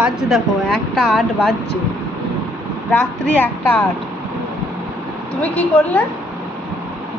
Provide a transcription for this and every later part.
বাজছে দেখো একটা আট বাজছে। রাত্রি একটা আট। তুমি কি করলে?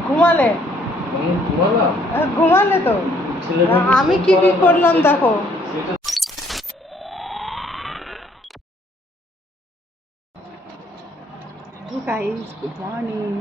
ঘুমালে? আমি ঘুমালে তো। আমি কি কি করলাম দেখো? গুড মর্নিং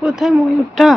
কোথায় ময়ূরটা?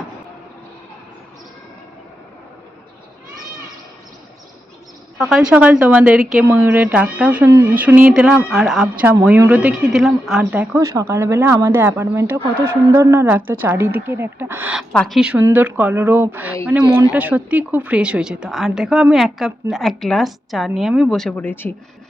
সকাল সকাল তোমাদেরকে ময়ূরের ডাকটাও শুন- শুনিয়ে দিলাম আর আবছা ময়ূরও দেখিয়ে দিলাম। আর দেখো সকালবেলা আমাদের অ্যাপার্টমেন্টটা কত সুন্দর না লাগতো চারিদিকের একটা পাখি সুন্দর কলরব মানে মনটা সত্যিই খুব ফ্রেশ হয়ে যেত। আর দেখো আমি এক কাপ এক গ্লাস চা নিয়ে আমি বসে পড়েছি।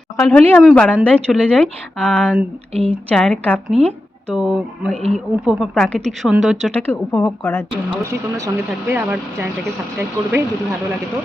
সকাল হলেই আমি বারান্দায় চলে যাই এই চায়ের কাপ নিয়ে। তো এই উপভোগ প্রাকৃতিক সৌন্দর্যটাকে উপভোগ করার জন্য। অবশ্যই তোমরা সঙ্গে থাকবে আবার চ্যানেলটাকে সাবস্ক্রাইব করবে যদি ভালো লাগে তো।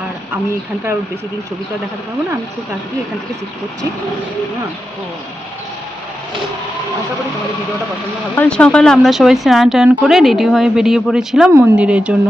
আর আমি এখানকার বেশি দিন ছবি তো দেখাতে পারব না আমি খুব তাড়াতাড়ি এখান থেকে শিফট করছি হ্যাঁ তো আশা করি তোমাদের ভিডিওটা পছন্দ হবে। সকাল সকাল আমরা সবাই স্নান টান করে রেডি হয়ে বেরিয়ে পড়েছিলাম মন্দিরের জন্য।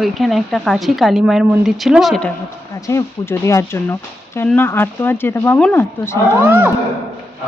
ওইখানে একটা কাছে কালী মায়ের মন্দির ছিল সেটা কাছে পুজো দেওয়ার জন্য। কেননা আর তো আর যেতে পাবো না তো সেই জন্য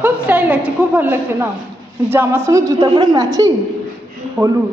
খুব স্টাইল লাগছে খুব ভালো লাগছে না? জামার সঙ্গে জুতা পরে ম্যাচিং হলুদ।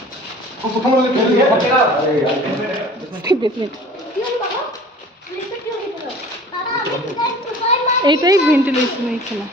এইটাই ভেন্টিলেশন এইখানে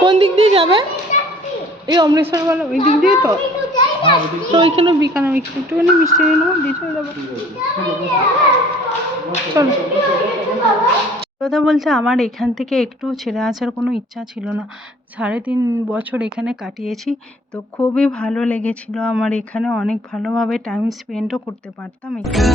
কোন দিক দিয়ে যাবে? এই অমৃতসর বলো ওই দিক দিয়ে তো? তো ওইখানে বিকানে একটুখানি মিষ্টি নিয়ে নেব, দিয়ে চলে যাব। চলো। কথা বলছে আমার এখান থেকে একটু ছেড়ে আসার কোনো ইচ্ছা ছিল না সাড়ে তিন বছর এখানে কাটিয়েছি তো খুবই ভালো লেগেছিল আমার এখানে অনেক ভালোভাবে টাইম স্পেন্ডও করতে পারতাম এখানে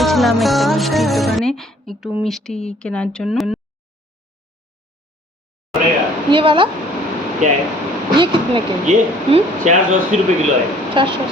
গেছিলাম একটা মিষ্টির দোকানে একটু মিষ্টি কেনার জন্য ये वाला क्या है ये कितने के ये हम्म चार सौ अस्सी रुपये किलो है चार सौ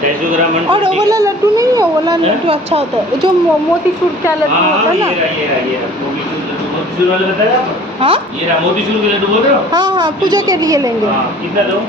ढाई सौ ग्राम और वो वाला लड्डू नहीं है वो वाला हैं? लड्डू अच्छा होता है जो मो- मोतीचूर का लड्डू हाँ होता हाँ है ये ना रहा ये रहा ये रहा मोतीचूर लड्डू मोतीचूर वाले बताया आपको हाँ ये रहा मोतीचूर के लड्डू बोल रहे हो हाँ हाँ पूजा के लिए लेंगे हाँ कितना दो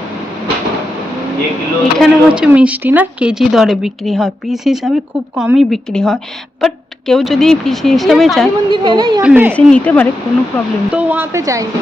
एक किलो दो এখানে किलो। হচ্ছে মিষ্টি না কেজি দরে বিক্রি হয় পিস হিসাবে খুব কমই বিক্রি হয় বাট কেউ যদি পিস হিসাবে চায় তো মেশিন নিতে পারে কোনো প্রবলেম তো वहाँ पे जाएंगे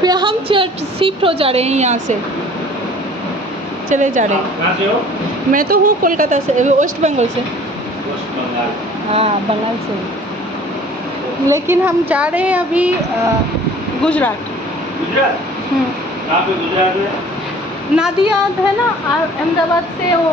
फिर हम शिफ्ट हो जा रहे हैं यहाँ से। चले जा रहे कहाँ से हो? हैं मैं तो हूँ कोलकाता से वेस्ट बंगाल से। हाँ बंगाल से। लेकिन हम जा रहे हैं अभी गुजरात। गुजरात? हम्म। कहाँ पे गुजरात में नादिया है ना अहमदाबाद से वो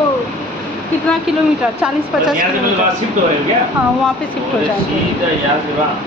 कितना किलोमीटर? चालीस पचास किलोमीटर। हो हो हाँ वहाँ पे शिफ्ट हो जाएँगे।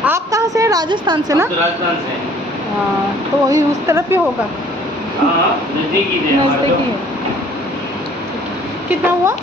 आप कहाँ से हैं? राजस्थान से ना? तो राजस्थान से हैं। हाँ तो वही उस तरफ ही होगा हाँ हाँ नजदीकी थे हमारे नजदीकी तो। है कितना हुआ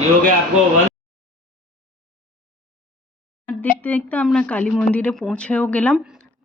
ये हो गया आपको वन দেখতে দেখতে আমরা কালী মন্দিরে পৌঁছেও গেলাম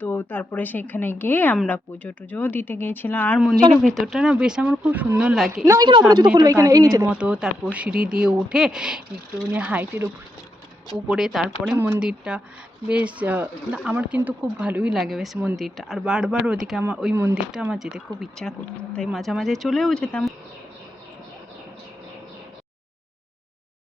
তো তারপরে সেখানে গিয়ে আমরা পুজো টুজো দিতে গিয়েছিলাম আর মন্দিরের ভেতরটা না বেশ আমার খুব সুন্দর লাগে না, এখানে একটু ওপরে জুতো সামনে খুলবে, একটা এখানে, এই নিচে garden এর দে। মতো তারপর সিঁড়ি দিয়ে উঠে একটুখানি হাইটের উপরে তারপরে মন্দিরটা। বেশ আমার কিন্তু খুব ভালোই লাগে বেশ মন্দিরটা। আর বারবার ওদিকে আমার, ওই মন্দিরটা আমার যেতে খুব ইচ্ছা করতো, তাই মাঝে মাঝে চলেও যেতাম।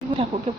ঠাকুরকে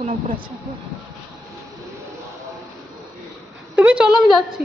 তুমি চলো, আমি যাচ্ছি।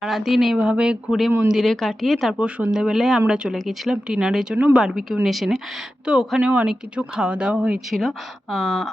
সারাদিন এইভাবে ঘুরে মন্দিরে কাটিয়ে তারপর সন্ধেবেলায় আমরা চলে গেছিলাম ডিনারের জন্য বারবিকিউ নেশনে। তো ওখানেও অনেক কিছু খাওয়া দাওয়া হয়েছিল।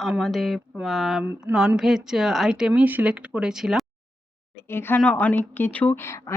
আমাদের ননভেজ আইটেমই সিলেক্ট করেছিলাম। এখানে অনেক কিছু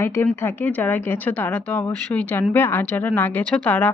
আইটেম থাকে যারা গেছো তারা তো অবশ্যই জানবে। আর যারা না গেছো তারা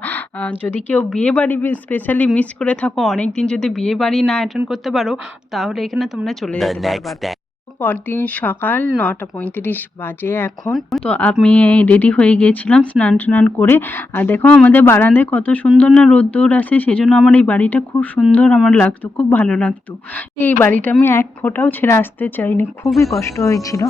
যদি কেউ বিয়ে বাড়ি স্পেশালি মিস করে থাকো অনেক দিন যদি বিয়ে বাড়ি না অ্যাটেন্ড করতে পারো তাহলে এখানে তোমরা চলে যেতে পারবা. পরদিন সকাল নটা পঁয়ত্রিশ বাজে এখন। তো আমি রেডি হয়ে গিয়েছিলাম, স্নান টান করে। আর দেখো আমাদের বারান্দায় কত সুন্দর না রোদ্দৌর আছে, সেজন্য আমার এই বাড়িটা খুব সুন্দর আমার লাগতো, খুব ভালো লাগতো। এই বাড়িটা আমি এক ফোঁটাও ছেড়ে আসতে চাইনি, খুবই কষ্ট হয়েছিল।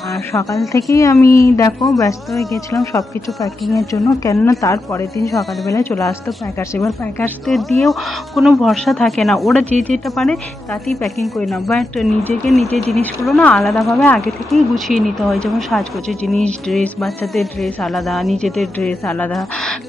আর সকাল থেকেই আমি দেখো ব্যস্ত হয়ে গেছিলাম সব কিছু প্যাকিংয়ের জন্য। কেননা তার পরের দিন সকালবেলায় চলে আসতো প্যাকার্স এবার প্যাকার্সদের দিয়েও কোনো ভরসা থাকে না। ওরা যে যেটা পারে তাতেই প্যাকিং করে না বাট নিজেকে নিজের জিনিসগুলো না আলাদাভাবে আগে থেকেই গুছিয়ে নিতে হয়। যেমন সাজগোজের জিনিস ড্রেস বাচ্চাদের ড্রেস আলাদা, নিজেদের ড্রেস আলাদা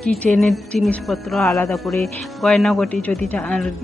কিচেনের জিনিসপত্র আলাদা করে, গয়নাগটি যদি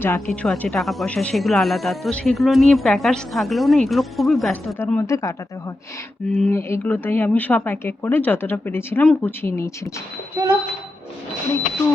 যা কিছু আছে টাকা পয়সা সেগুলো আলাদা। তো সেগুলো নিয়ে প্যাকার্স থাকলেও না এগুলো খুবই ব্যস্ততার মধ্যে কাটাতে হয়। এগুলো তাই আমি সব এক এক করে যতটা পেরেছিলাম গুছিয়ে নিয়েছি চলো একটু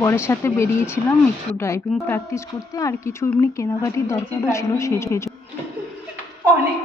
বরের সাথে বেরিয়েছিলাম, একটু ড্রাইভিং প্র্যাকটিস করতে, আর কিছু এমনি কেনাকাটির দরকার ছিল, সেই।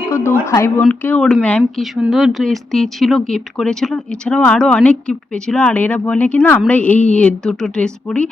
তো দু ভাই বোনকে ওর ম্যাম কি সুন্দর ড্রেস দিয়েছিল গিফট করেছিল। এছাড়াও আরও অনেক গিফট পেয়েছিল। আর এরা বলে কি না আমরা এই দুটো ড্রেস পরি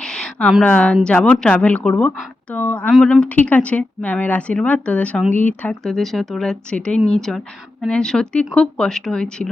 আমরা যাব ট্রাভেল করব। তো আমি বললাম ঠিক আছে ম্যামের আশীর্বাদ তোদের সঙ্গেই থাক তোদের সাথে তোরা সেটাই নিয়ে চল। মানে সত্যি খুব কষ্ট হয়েছিল।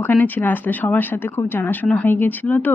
ওখানে ছিল আসতে সবার সাথে খুব জানাশোনা হয়ে গেছিল তো।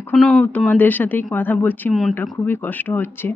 এখনও তোমাদের সাথেই কথা বলছি মনটা খুবই কষ্ট হচ্ছে।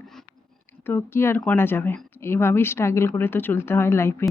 তো কি আর করা যাবে? এইভাবেই স্ট্রাগল করে তো চলতে হয় লাইফে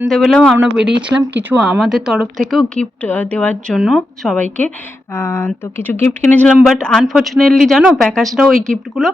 সন্ধ্যেবেলাও আমরা বেরিয়েছিলাম কিছু আমাদের তরফ থেকেও গিফট দেওয়ার জন্য সবাইকে। তো কিছু গিফট কিনেছিলাম বাট আনফর্চুনেটলি জানো প্যাকাজটা ওই গিফটগুলো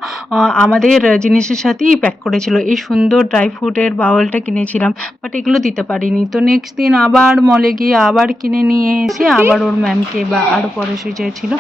আমাদের জিনিসের সাথেই প্যাক করেছিল। এই সুন্দর ড্রাই ফ্রুটের বাউলটা কিনেছিলাম বাট এগুলো দিতে পারিনি। তো নেক্সট দিন আবার মলে গিয়ে আবার কিনে নিয়ে এসে আবার ওর ম্যামকে বা আরও পরে সুইচে ছিল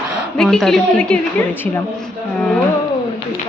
তাদেরকে গিফট করেছিলাম।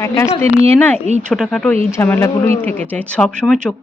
প্যাকাজদের নিয়ে না এই ছোটোখাটো এই ঝামেলাগুলোই থেকে যায়। সব সময় চোখ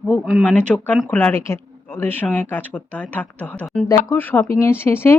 মানে চোখ কান খোলা রেখে ওদের সঙ্গে কাজ করতে হয় থাকতে হয়। দেখো শপিংয়ের শেষে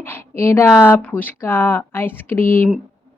এরা ফুচকা আইসক্রিম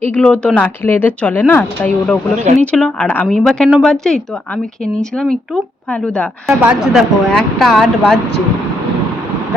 এগুলো তো না খেলে এদের চলে না তাই ওরা ওগুলো খেয়ে নিয়েছিল। আর আমি বা কেন বাদ যাই তো আমি খেয়ে নিয়েছিলাম একটু ফালুদা। বাজছে দেখো একটা আট বাজছে।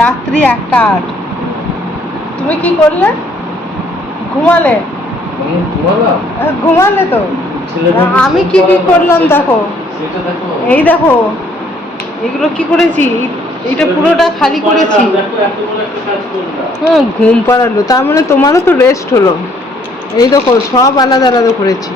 রাত্রি একটা আট। তুমি কি করলে? ঘুমালে? ঘুমালে তো। আমি কি কি করলাম দেখো? এই দেখো এগুলো কি করেছি? এইটা পুরোটা খালি করেছি। হুম ঘুম পাড়ালো। তার মানে তোমারও তো রেস্ট হলো। এই দেখো সব আলাদা আলাদা করেছি।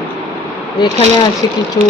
এখানে আছে কিছু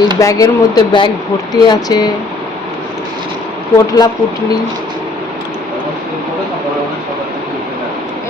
এই ব্যাগের মধ্যে ব্যাগ ভর্তি আছে। পোটলা পুটলি।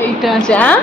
এইটা আছে হ্যাঁ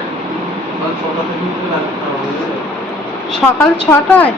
সকাল ছটায়?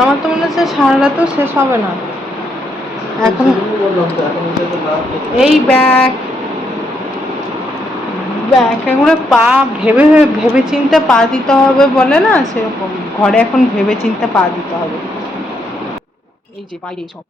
আমার তো মনে হচ্ছে সারা তো শেষ হবে না। এখন এই ব্যাগ ব্যাগ, এগুলো পা ভেবে ভেবে চিনতে পা দিতে হবে বলে না, সেরকম। ঘরে এখন ভেবে চিনতে পা দিতে হবে। এই যে বাইরে সব।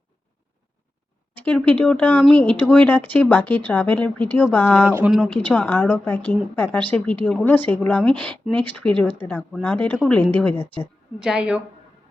আজকের ভিডিওটা আমি এটুকুই রাখছি। বাকি ট্রাভেলের ভিডিও বা অন্য কিছু আরও প্যাকিং প্যাকার্সের ভিডিওগুলো সেগুলো আমি নেক্সট ভিডিওতে রাখব। নাহলে এটা খুব লেন্দি হয়ে যাচ্ছে। যাই হোক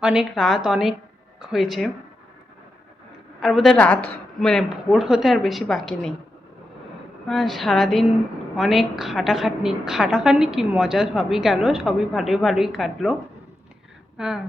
অনেক রাত অনেক হয়েছে। আর বোধহয় রাত মানে ভোর হতে আর বেশি বাকি নেই। সারাদিন অনেক খাটাখাটনি খাটাখাটনি কি মজা সবই গেল সবই ভালোই ভালোই কাটলো। হ্যাঁ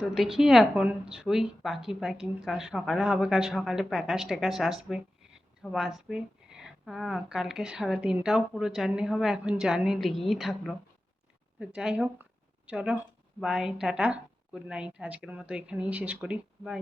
তো দেখি এখন শুই পাখি প্যাকিং কাল সকালে হবে, কাল সকালে প্যাকাশ ট্যাকাশ আসবে, সব আসবে। কালকে সারা দিনটাও পুরো জার্নি হবে, এখন জার্নি লেগেই থাকল। তো যাই হোক, চলো বাই টাটা গুড নাইট আজকের মতো এখানেই শেষ করি বাই